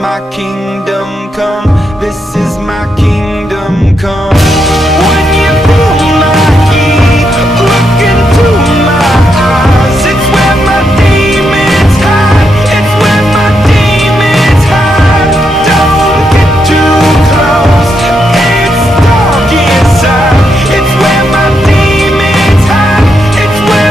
my kingdom come. This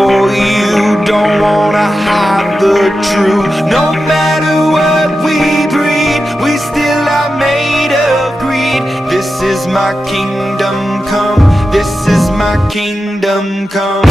for you Don't wanna hide the truth no matter what we breed, we still are made of greed. This is my kingdom come, this is my kingdom come.